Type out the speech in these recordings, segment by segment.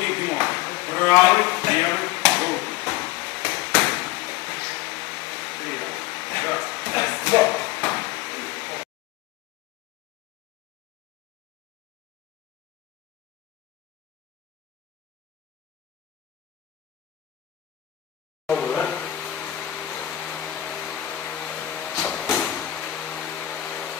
Take him on. Ferrari, Aaron,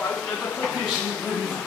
Faz, mas tá protegido.